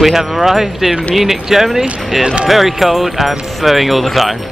We have arrived in Munich, Germany. It is very cold and snowing all the time.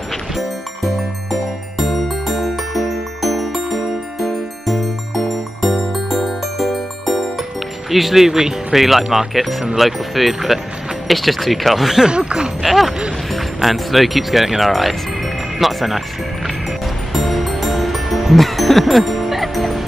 Usually we really like markets and local food, but it's just too cold. Oh, so cold. and snow keeps going in our eyes. Not so nice.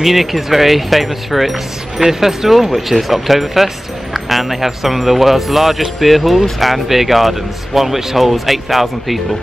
Munich is very famous for its beer festival, which is Oktoberfest, and they have some of the world's largest beer halls and beer gardens, one which holds 8,000 people.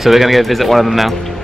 So we're going to go visit one of them now.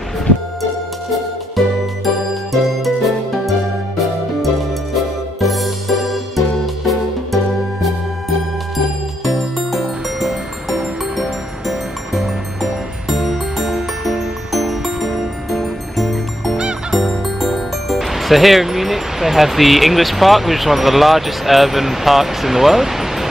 So here in Munich they have the English Park which is one of the largest urban parks in the world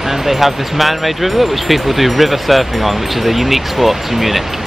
and they have this man-made river which people do river surfing on which is a unique sport to Munich.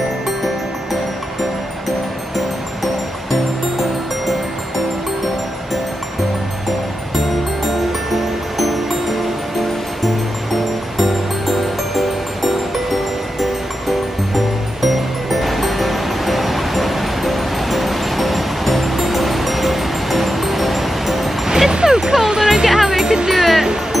Oh, cold, I don't get how we can do it.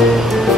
Thank